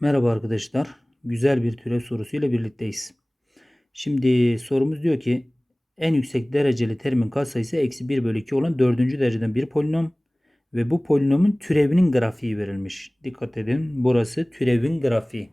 Merhaba arkadaşlar. Güzel bir türev sorusuyla birlikteyiz. Şimdi sorumuz diyor ki en yüksek dereceli terimin katsayısı eksi 1 bölü 2 olan dördüncü dereceden bir polinom ve bu polinomun türevinin grafiği verilmiş. Dikkat edin burası türevin grafiği.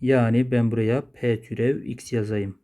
Yani ben buraya p türev x yazayım.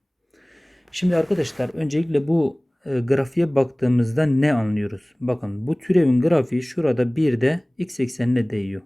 Şimdi arkadaşlar öncelikle bu e, grafiğe baktığımızda ne anlıyoruz? Bakın bu türevin grafiği şurada bir de x eksenine değiyor.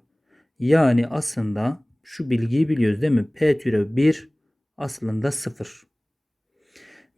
Yani aslında şu bilgiyi biliyoruz değil mi? P türev 1 aslında 0.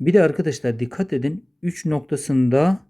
Bir de arkadaşlar dikkat edin 3 noktasında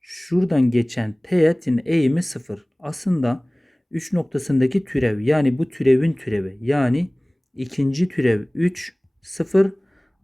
şuradan geçen teğetin eğimi 0. Aslında 3 noktasındaki türev yani bu türevin türevi yani ikinci türev 3 0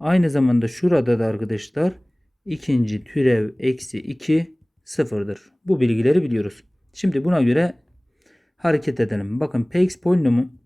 aynı zamanda şurada da arkadaşlar ikinci türev eksi 2 sıfırdır. Bu bilgileri biliyoruz. Şimdi buna göre hareket edelim. Bakın px polinomu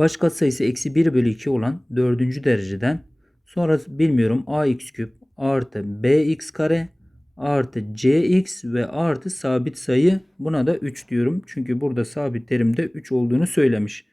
baş katsayısı eksi 1 bölü 2 olan dördüncü dereceden sonra bilmiyorum ax küp artı bx kare artı cx ve artı sabit sayı buna da 3 diyorum. Çünkü burada sabit terimde 3 olduğunu söylemiş.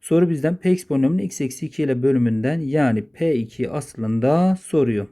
Soru bizden px polinomunun x eksi 2 ile bölümünden yani p2 aslında soruyor.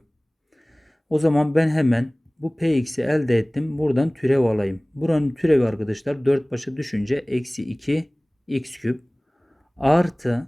O zaman ben hemen bu px'i elde ettim. Buradan türev alayım. Buranın türevi arkadaşlar 4 başa düşünce eksi 2 x küp artı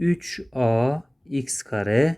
3a x kare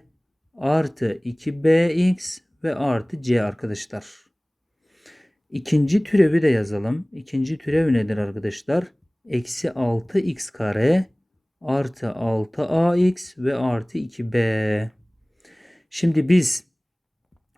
artı 2bx ve artı c arkadaşlar. İkinci türevi de yazalım. İkinci türev nedir arkadaşlar? Eksi 6x kare artı 6ax ve artı 2b. Şimdi biz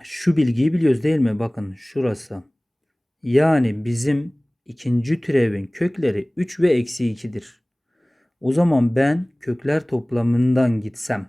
şu bilgiyi biliyoruz değil mi? Bakın şurası. Yani bizim ikinci türevin kökleri 3 ve eksi 2'dir. O zaman ben kökler toplamından gitsem.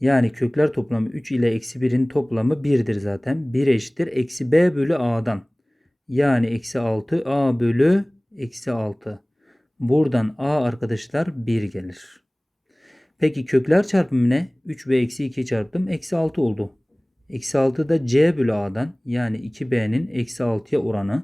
Yani kökler toplamı 3 ile eksi 1'in toplamı 1'dir zaten. 1 eşittir eksi b bölü a'dan. Yani eksi 6 a bölü eksi 6. Buradan a arkadaşlar 1 gelir. Peki kökler çarpımı ne? 3 ve eksi 2 çarptım. Eksi 6 oldu. Eksi 6 da c bölü a'dan yani 2b'nin eksi 6'ya oranı.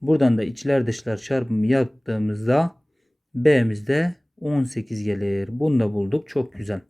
Buradan da içler dışlar çarpımı yaptığımızda b'mizde 18 gelir. Bunu da bulduk. Çok güzel.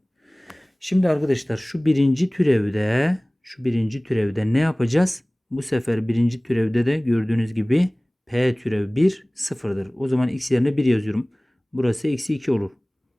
Şimdi arkadaşlar şu birinci türevde şu birinci türevde ne yapacağız? Bu sefer birinci türevde de gördüğünüz gibi p türev 1 sıfırdır. O zaman x yerine 1 yazıyorum. Burası eksi 2 olur.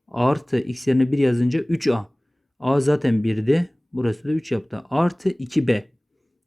Artı x yerine 1 yazınca 3a. a zaten 1'di. Burası da 3 yaptı. Artı 2b.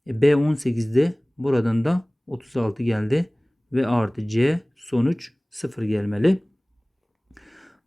E, b 18'di. Buradan da 36 geldi. Ve artı c sonuç 0 gelmeli.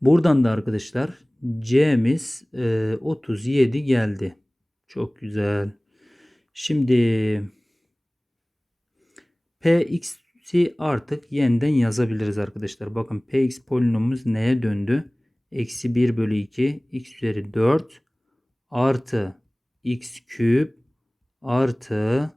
Buradan da arkadaşlar C'miz e, 37 geldi. Çok güzel. Şimdi Px'i artık yeniden yazabiliriz arkadaşlar. Bakın Px polinomumuz neye döndü? Eksi 1 bölü 2 x üzeri 4 artı x küp artı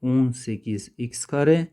18 x kare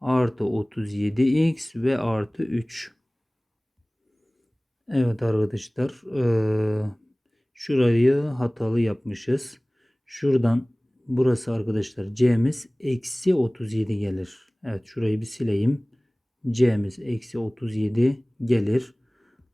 artı 37x ve artı 3. Evet arkadaşlar. şurayı hatalı yapmışız. Şuradan burası arkadaşlar C'miz eksi 37 gelir. Evet şurayı bir sileyim. C'miz eksi 37 gelir.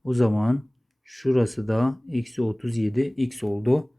O zaman şurası da eksi 37 x oldu.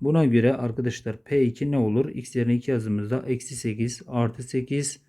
Buna göre arkadaşlar P2 ne olur? X yerine 2 yazımızda eksi 8 artı 8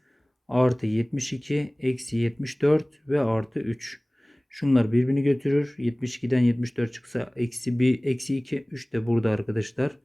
artı 72 eksi 74 ve artı 3. Şunlar birbirini götürür. 72'den 74 çıksa eksi 1, eksi 2, 3 de burada arkadaşlar.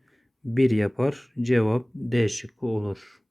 1 yapar. Cevap D şıkkı olur.